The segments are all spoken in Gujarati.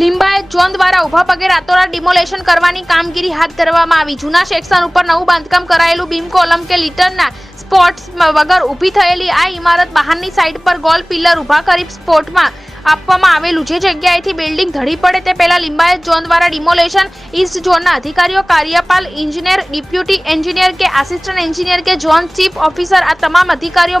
લિંબાયત ઝોન દ્વારા ઊભા પગે રાતોરાત ડિમોલેશન કરવાની કામગીરી હાથ ધરવામાં આવી. જૂના સેક્શન ઉપર નવું બાંધકામ કરાયેલું બીમ કોલમ કે લીટરના સ્પોટ્સ વગર ઊભી થયેલી આ ઇમારત બહારની સાઈડ પર ગોલ પિલર ઊભા કરી સ્પોટમાં આપવામાં આવેલું જે જગ્યાએથી બિલ્ડિંગ ધડી પડે તે પહેલા લિંબાયત ઝોન દ્વારા ડિમોલેશન ઈસ્ટ ઝોનના અધિકારીઓ, કાર્યપાલ ઇન્જિનિયર ડિપ્યુટી એન્જિનિયર કે આસિસ્ટન્ટ એન્જિનિયર કે ઝોન ચીફ ઓફિસર આ તમામ અધિકારીઓ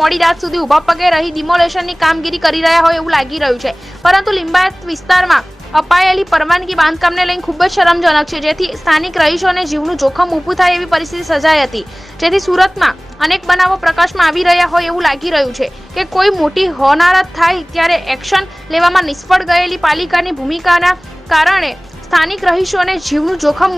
મોડી રાત સુધી ઊભા પગે રહી ડિમોલેશનની કામગીરી કરી રહ્યા હોય એવું લાગી રહ્યું છે. પરંતુ લિંબાયત વિસ્તારમાં અપાયેલી પરવાનગી બાંધકામને લઈને ખૂબ જ શરમજનક છે. જેથી સ્થાનિક રહીશોને જીવનું જોખમ ઊભું થાય એવી પરિસ્થિતિ સર્જાઈ હતી. જેથી સુરતમાં અનેક બનાવો પ્રકાશમાં આવી રહ્યા હોય એવું લાગી રહ્યું છે કે કોઈ મોટી હોનારત થાય ત્યારે એક્શન લેવામાં નિષ્ફળ ગયેલી પાલિકાની ભૂમિકાના કારણે સ્થાનિક રહીશોને જીવનું જોખમ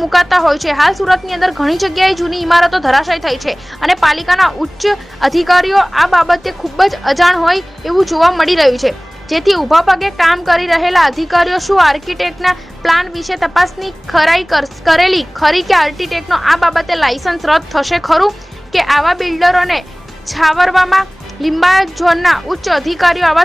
મુકાતા હોય છે. હાલ સુરતની અંદર ઘણી જગ્યાએ જૂની ઇમારતો ધરાશાય થઈ છે અને પાલિકાના ઉચ્ચ અધિકારીઓ આ બાબતે ખૂબ જ અજાણ હોય એવું જોવા મળી રહ્યું છે. જેથી ઊભા પગે કામ કરી રહેલા અધિકારીઓ શું આર્કિટેક્ટના પ્લાન વિશે તપાસની ખરાઈ કર- કરેલી ખરી કે આર્કિટેક્ટનો આ બાબતે લાયસન્સ રદ થશે ખરું? કે આવા બિલ્ડરોને છાવરવામાં લિંબાયત ઝોનના ઉચ્ચ અધિકારીઓ આવા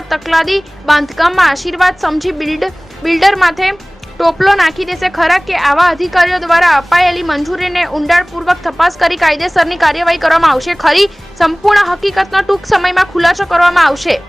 તકલાદી બાંધકામમાં આશીર્વાદ સમજી બિલ્ડ, બિલ્ડર માથે ટોપલો નાખી દેશે ખરા? કે આવા અધિકારીઓ દ્વારા અપાયેલી મંજૂરીને ઊંડાણપૂર્વક તપાસ કરી કાયદેસરની કાર્યવાહી કરવામાં આવશે ખરી? સંપૂર્ણ હકીકતનો ટૂંક સમયમાં ખુલાસો કરવામાં આવશે.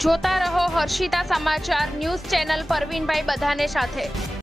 જોતા રહો. હર્ષિતા સમાચાર ન્યૂઝ ચેનલ પરવીનભાઈ બધાને સાથે